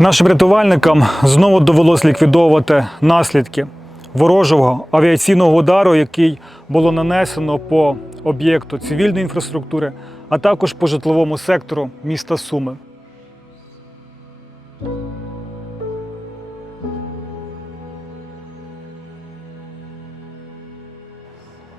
Нашим рятувальникам знову довелось ліквідовувати наслідки ворожого авіаційного удару, який було нанесено по об'єкту цивільної інфраструктури, а також по житловому сектору міста Суми.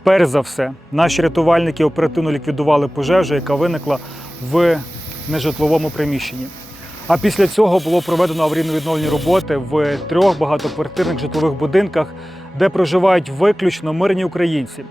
Перш за все, наші рятувальники оперативно ліквідували пожежу, яка виникла в нежитловому приміщенні. А після цього було проведено аварійно-відновлені роботи в трьох багатоквартирних житлових будинках, де проживають виключно мирні українці.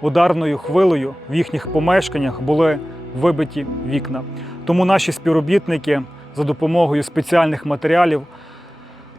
Ударною хвилею в їхніх помешканнях були вибиті вікна. Тому наші співробітники за допомогою спеціальних матеріалів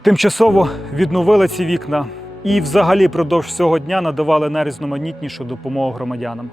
тимчасово відновили ці вікна і взагалі продовж всього дня надавали найрізноманітнішу допомогу громадянам.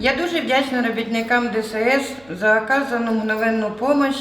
Я дуже вдячна робітникам ДСС за оказану мгновенну допомогу.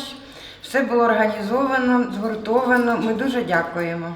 Все було організовано, згуртовано. Ми дуже дякуємо.